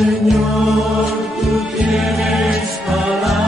Señor, tú tienes palabras,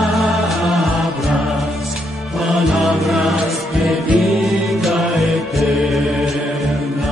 palabras de vida eterna.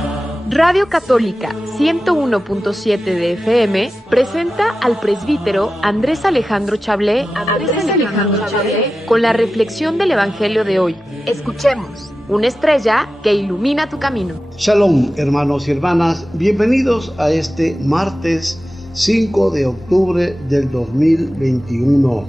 Radio Católica 101.7 de FM presenta al presbítero Andrés Alejandro Chablé, Andrés Alejandro Chablé con la reflexión del Evangelio de hoy. Escuchemos, una estrella que ilumina tu camino. Shalom, hermanos y hermanas, bienvenidos a este martes 5 de octubre del 2021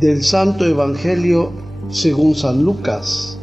del Santo Evangelio según San Lucas.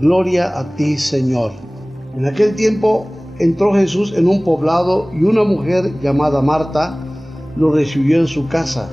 Gloria a ti, Señor. En aquel tiempo entró Jesús en un poblado y una mujer llamada Marta lo recibió en su casa.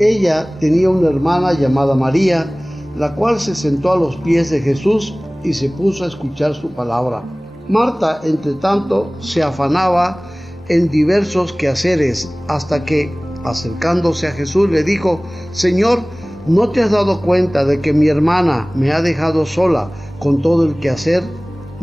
Ella tenía una hermana llamada María, la cual se sentó a los pies de Jesús y se puso a escuchar su palabra. Marta, entre tanto, se afanaba en diversos quehaceres, hasta que, acercándose a Jesús, le dijo, Señor, ¿no te has dado cuenta de que mi hermana me ha dejado sola con todo el quehacer?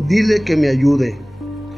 Dile que me ayude.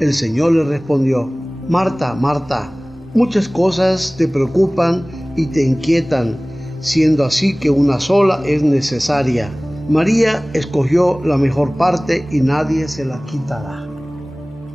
El Señor le respondió, Marta, Marta, muchas cosas te preocupan y te inquietan, siendo así que una sola es necesaria. María escogió la mejor parte y nadie se la quitará.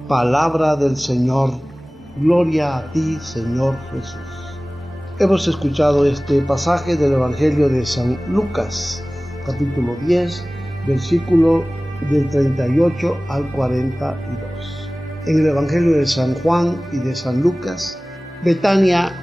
Palabra del Señor Gloria a ti, Señor Jesús. Hemos escuchado este pasaje del Evangelio de San Lucas, capítulo 10, versículo del 38 al 42. En el Evangelio de San Juan y de San Lucas, Betania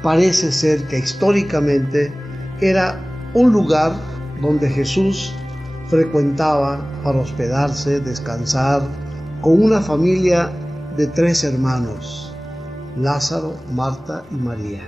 parece ser que históricamente era un lugar donde Jesús frecuentaba para hospedarse, descansar, con una familia de tres hermanos Lázaro, Marta y María.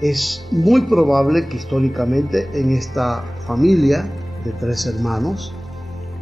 Es muy probable que históricamente en esta familia de tres hermanos,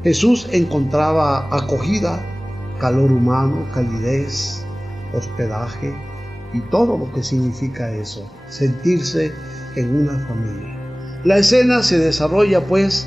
Jesús encontraba acogida, calor humano, calidez, hospedaje y todo lo que significa eso, sentirse en una familia. La escena se desarrolla pues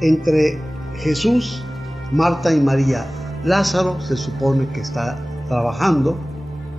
entre Jesús, Marta y María. Lázaro se supone que está trabajando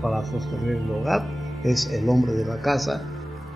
para sostener el hogar, es el hombre de la casa.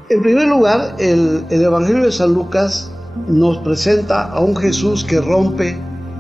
En primer lugar, el, el Evangelio de San Lucas nos presenta a un Jesús que rompe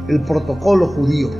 el protocolo judío.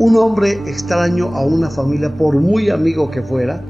Un hombre extraño a una familia, por muy amigo que fuera,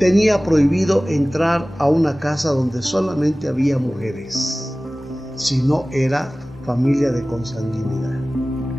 tenía prohibido entrar a una casa donde solamente había mujeres, si no era familia de consanguinidad.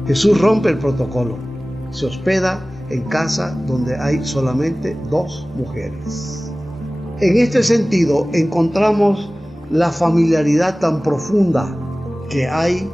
Jesús rompe el protocolo, se hospeda en casa donde hay solamente dos mujeres. En este sentido encontramos la familiaridad tan profunda que hay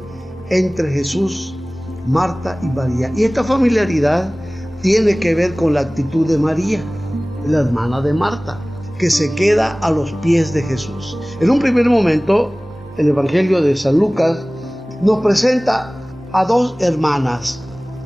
entre Jesús, Marta y María. Y esta familiaridad tiene que ver con la actitud de María, la hermana de Marta, que se queda a los pies de Jesús. En un primer momento, el Evangelio de San Lucas nos presenta a dos hermanas,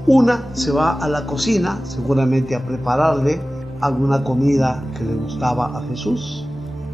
una se va a la cocina, seguramente a prepararle alguna comida que le gustaba a Jesús.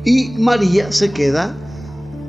Y María se queda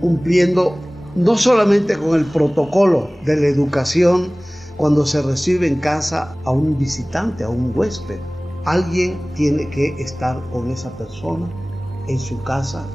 cumpliendo no solamente con el protocolo de la educación cuando se recibe en casa a un visitante, a un huésped. Alguien tiene que estar con esa persona en su casa,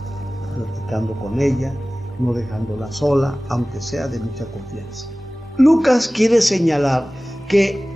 platicando con ella, no dejándola sola, aunque sea de mucha confianza. Lucas quiere señalar que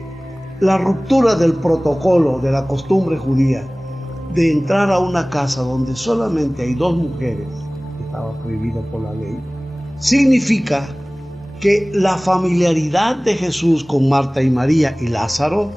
la ruptura del protocolo de la costumbre judía de entrar a una casa donde solamente hay dos mujeres, que estaba prohibido por la ley, significa que la familiaridad de Jesús con Marta y María y Lázaro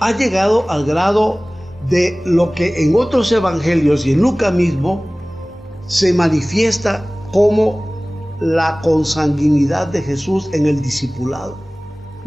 ha llegado al grado de lo que en otros evangelios y en Lucas mismo se manifiesta como la consanguinidad de Jesús en el discipulado.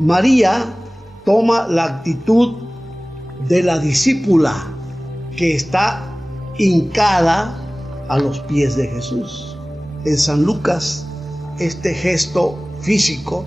María toma la actitud de la discípula que está hincada a los pies de Jesús. En San Lucas, este gesto físico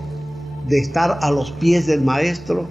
de estar a los pies del maestro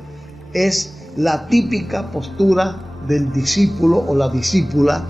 es la típica postura del discípulo o la discípula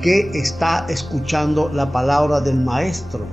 que está escuchando la palabra del maestro.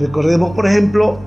Recordemos, por ejemplo,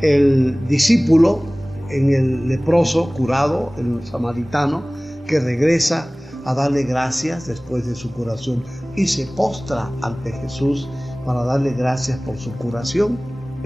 el discípulo en el leproso curado, el samaritano, que regresa a darle gracias después de su curación y se postra ante Jesús para darle gracias por su curación.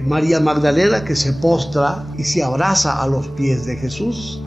María Magdalena que se postra y se abraza a los pies de Jesús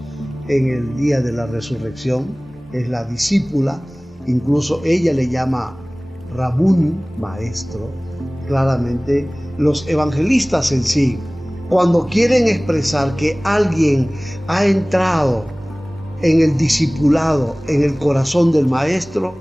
en el día de la resurrección, es la discípula, incluso ella le llama Rabún, maestro. Claramente los evangelistas en sí, cuando quieren expresar que alguien ha entrado en el discipulado, en el corazón del maestro,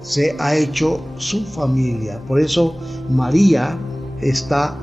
se ha hecho su familia. Por eso María está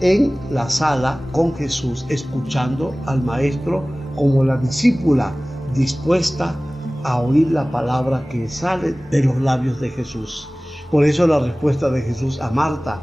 en la sala con Jesús, escuchando al maestro como la discípula dispuesta a oír la palabra que sale de los labios de Jesús. Por eso la respuesta de Jesús a Marta,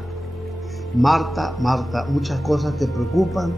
Marta, Marta, muchas cosas te preocupan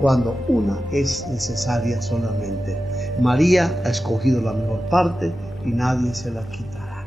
cuando una es necesaria solamente. María ha escogido la mejor parte y nadie se la quitará.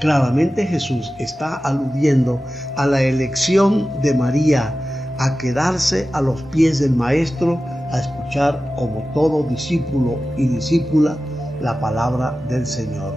Claramente Jesús está aludiendo a la elección de María a quedarse a los pies del Maestro a escuchar como todo discípulo y discípula la palabra del Señor.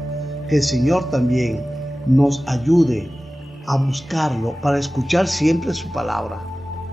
Que el Señor también nos ayude a buscarlo para escuchar siempre su palabra,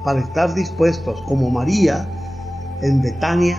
para estar dispuestos como María en Betania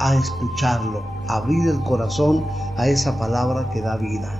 a escucharlo, abrir el corazón a esa palabra que da vida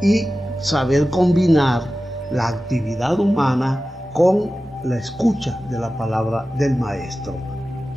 y saber combinar la actividad humana con la escucha de la palabra del Maestro.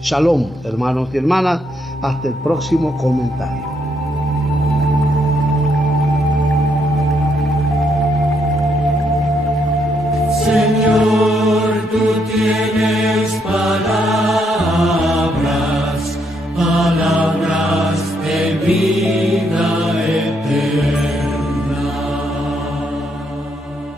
Shalom, hermanos y hermanas, hasta el próximo comentario.